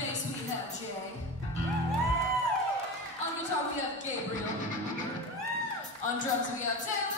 bass we have Jay. On guitar we have Gabriel. On drums we have Tim.